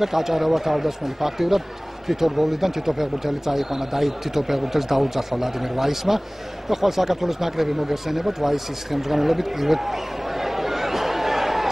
და კაჭარავა თავდასხმელი. ფაქტიურად თვითონ გოლიდან თითო ფეხბურთელი წაიყვანა და თითო ფეხბურთელს დაუძახა ვლადიმერ ვაისმა და ხოლ საქართველოს ნაკრები მოგესწენებათ ვაისის ხელმძღვანელობით პირველ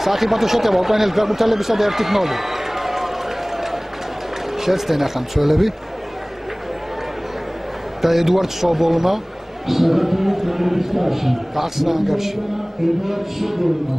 საფიბათო შეტევა უკრაინელი ფეხბურთელებისა და 1-0 შეცდენ ახლა მცველები და ედუარდ სობოლმა გახსნა ანგარში ედუარდ სობოლმა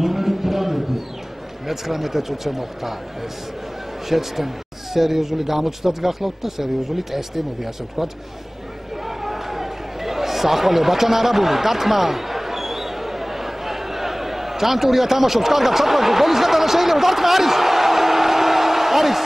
ნომერი 18 მე-19 წუთზე მოხდა ეს შეცდენ სერიოზული გამოცდაც გახლავთ და სერიოზული ტესტი მოდი ასე ვთქვათ. სახვალე ბაჩან არაბული, დარტყმა. ჯანტურია თამაშობს, კარგად საფრთხე, გოლის გადავა შეიძლება, დარტყმა არის. არის.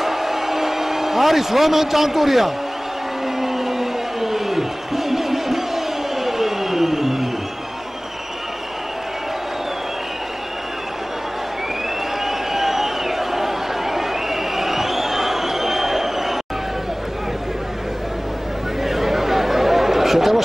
არის რომან ჯანტურია.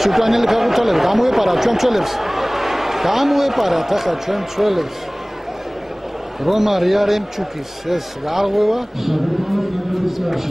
შეტევაში უკრაინელი ფეხბურთელები გამოეპარა ჩვენ წველებს გამოეპარათ ახლა ჩვენ წველებს რომა რიარემჩუკის ეს გარღვევა.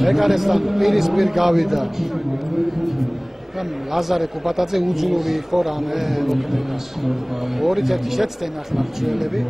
მეკარესთან პირისპირ გავიდა. ამ ლაზარე კუპატაძე უძლური იყო რამე ორი წეთი შეცდენ ახლა წველები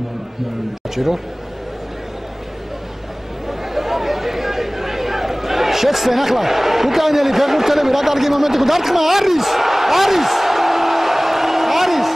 ჩირო შეცდენ ახლა უკრაინელი ფეხბურთელები რა კარგი მომენტი ხო დარტყმა არის არის არის.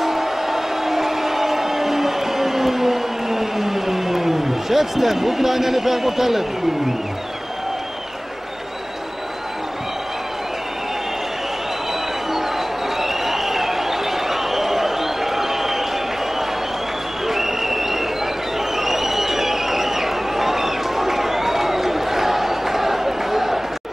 შეცდენ უკრაინელი ფეხბურთელები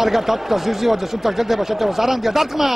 კარგად დაწვა ზიზივაძე სულთან გელდება შეტევა ზარანგია დარტყმა!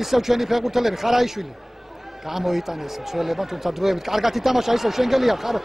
ისევ ჩვენი ფეხბურთელები ხარაიშვილი. გამოიტანეს მცველებმა თუმცა დროებით კარგად ითამაშა ისევ შენგელია ხარ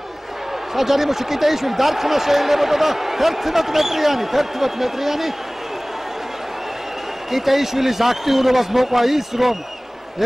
საჯარიმოში კიტეიშვილი დარტყმა შეიძლება და 11 მეტრიანი 11 მეტრიანი. კიტეიშვილის აქტიურობას მოყვა ის რომ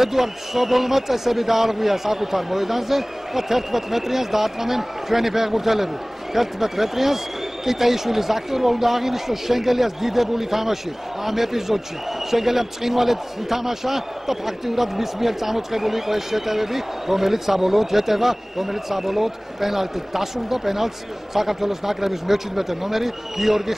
ედუარდ სობოლმა წესები დაარღვია საკუთარ მოედანზე და 11 მეტრიანს დაარტყამენ ჩვენი ფეხბურთელები. 11 მეტრიანს კიტეიშვილის აქტიურობა უნდა აღინიშნოს შენგელიას დიდებული თამაში ამ ეპიზოდში. შენგელიამ წინვალეთ ითამაშა და ფაქტიურად მის მიერ წამოწყებული იყო ეს შეტევები, რომელიც საბოლოოდ შეტევა, რომელიც საბოლოოდ პენალტით დასრულდა, პენალტს საქართველოს ნაკრების მე-17 ნომერი გიორგი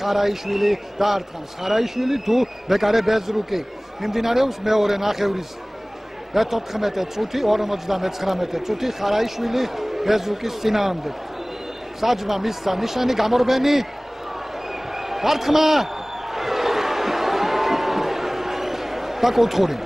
ხარაიშვილი დაარტყამს. ხარაიშვილი თუ ბეკარე ბეზრუკი. მიმდინარეობს მეორე ნახევრის მე-14 წუთი, 59 წუთი ხარაიშვილი ბეზრუკის წინააღმდეგ. საჯმა მისცა ნიშანი გამორბენი. დარტყმა და კუთხური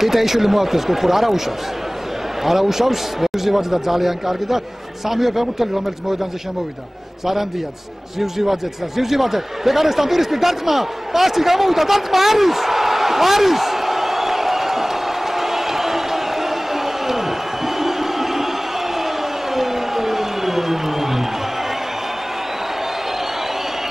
კიტაიშვილი მოაქვს კუთხური არა უშავს არა უშავს ზივზივაძე და ძალიან კარგი და სამივე ფეხბურთელი რომელიც მოედანზე შემოვიდა. ზარანდიაც ზივზივაძეც და ზივზივაძე ბეკარესთან პირისპირ დარტყმა პასი გამოვიდა დარტყმა არის არის!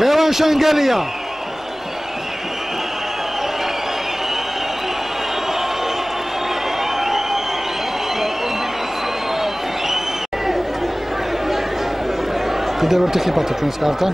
ლევან შენგელია კიდევ ერთი ხიფათი ჩვენს კართან.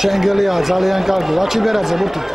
შენგელია ძალიან კარგი. ლაჩიბერაძე ბურთით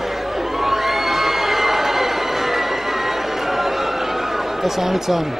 ეს ამიცანი.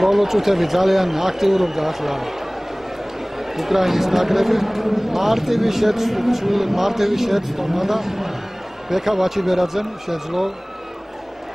ბოლო წუთები ძალიან აქტიურობდა ახლა უკრაინის ნაკრები. მარტივი შეცვლა მარტივი შეცვლა და ბექა ვაჩიბერაძემ შეძლო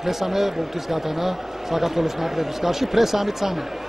მესამე ბურთის გატანა საქართველოს ნაკრების გარში ფრეს ამიცანი